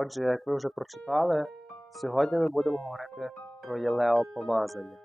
Отже, як ви вже прочитали, сьогодні ми будемо говорити про Єлео помазання.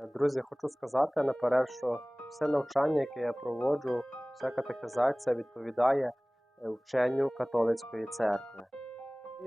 Е, Друзі, хочу сказати наперед, що все навчання, яке я проводжу, вся катехизація відповідає е, вченню католицької церкви.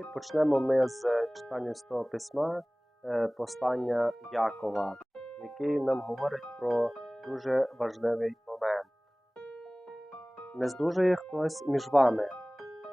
І почнемо ми з читання з того письма, е, послання Якова, який нам говорить про дуже важливий момент. Не здужує хтось між вами,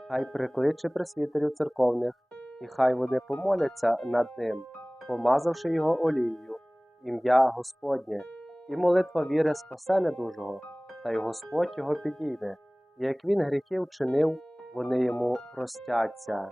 хай прикличе пресвітерів церковних, і хай вони помоляться над ним, помазавши його олією, ім'я Господнє, і молитва віри спасе недужого, та й Господь його підійме. І як він гріхи вчинив, вони йому простяться.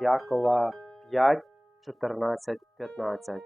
Якова 5, 14, 15.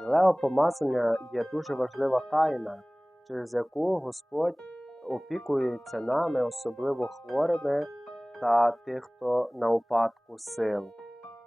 Ілео помазання є дуже важлива тайна, через яку Господь опікується нами, особливо хворими та тих, хто на упадку сил.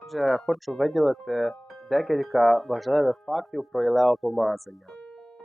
Отже, хочу виділити декілька важливих фактів про Ілео помазання.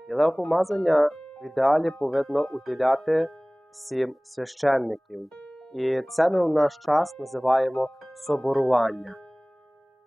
Ілео помазання в ідеалі повинно уділяти сім священників. І це ми в наш час називаємо соборування.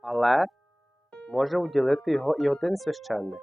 Але може уділити його і один священник.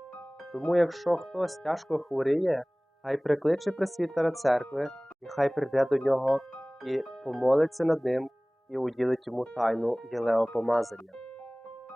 Тому, якщо хтось тяжко хворіє, хай прикличе пресвітера церкви, і хай прийде до нього і помолиться над ним, і уділить йому тайну єлеопомазання.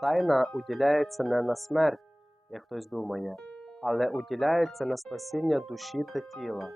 Тайна уділяється не на смерть, як хтось думає, але уділяється на спасіння душі та тіла.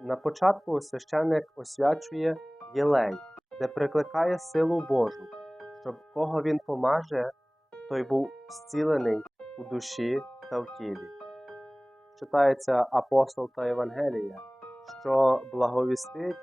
На початку священник освячує єлей, де прикликає силу Божу, щоб кого він помаже, той був зцілений у душі та в тілі. Читається апостол та Євангелія, що благовістить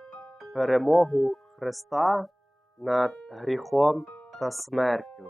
перемогу Христа над гріхом та смертю.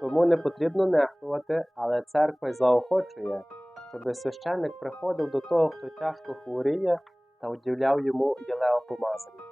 Тому не потрібно нехтувати, але церква й заохочує, щоб священник приходив до того, хто тяжко хворіє, та уділяв йому єлеопомазання.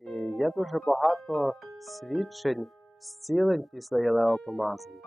І є дуже багато свідчень зцілень після єлеопомазання.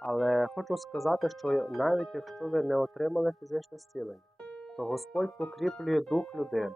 Але хочу сказати, що навіть якщо ви не отримали фізичне зцілення, то Господь покріплює дух людини,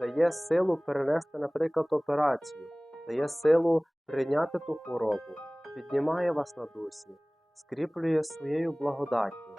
дає силу перенести, наприклад, операцію, дає силу прийняти ту хворобу, піднімає вас на дусі, скріплює своєю благодаттю.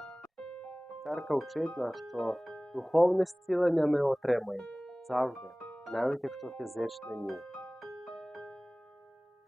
Церква вчить нас, що духовне зцілення ми отримаємо завжди, навіть якщо фізичне ні.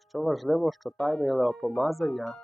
Що важливо, що тайну єлеопомазання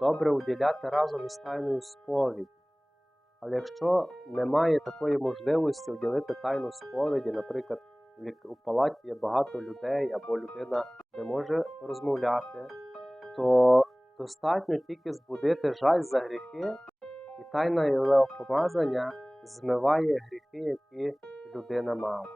добре уділяти разом із тайною сповіді. Але якщо немає такої можливості уділити тайну сповіді, наприклад, у палаті є багато людей або людина не може розмовляти, то достатньо тільки збудити жаль за гріхи, і тайна єлеопомазання змиває гріхи, які людина мала.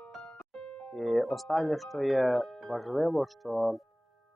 І останнє, що є важливо, що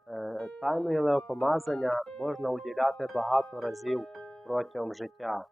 е, тайну єлеопомазання можна уділяти багато разів протягом життя,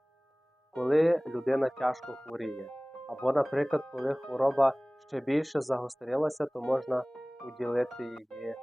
коли людина тяжко хворіє. Або, наприклад, коли хвороба ще більше загострилася, то можна уділити її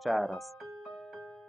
ще раз.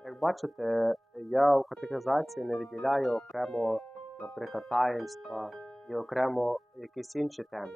Як бачите, я у катехизації не виділяю окремо, наприклад, таїнства і окремо якісь інші теми.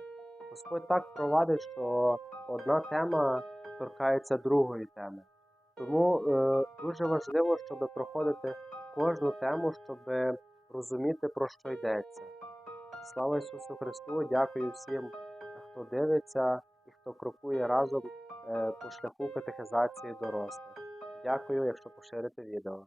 Господь так провадить, що одна тема торкається другої теми. Тому е, дуже важливо, щоб проходити кожну тему, щоб розуміти, про що йдеться. Слава Ісусу Христу! Дякую всім, хто дивиться і хто крокує разом е, по шляху катехізації дорослих. Дякую, якщо поширите відео.